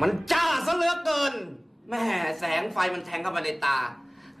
มันจ้าซะเหลือเกินแม่แสงไฟมันแทงเข้ามาในตา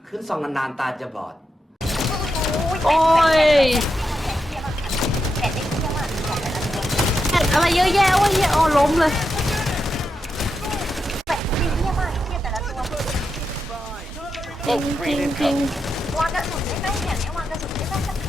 ขึ้นส่องนานๆตาจะบอด โอ้ยอะไรเยอะแยะวะเฮียอ๋อล้มเลย จริงจริงวางกระสุนได้ไหมเนี่ยวางกระสุนได้ไหม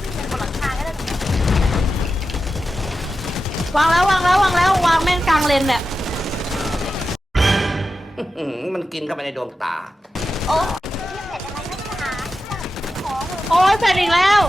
วางแล้ววางแล้ววางแล้ววางแม่งกลางเลนเนี่ยอื้อหือมันกินเข้าไปในดวงตา โอ้เที่ยแผ่นอะไรนักหนาของเลยโอ้ยแผ่นอีกแล้ว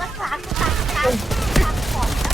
รักษาคือการการการก่อนนะ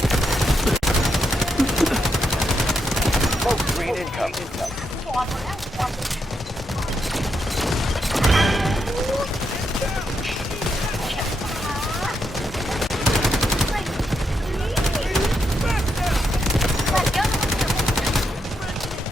Smoke screen incoming. บอดหมดแล้วบอด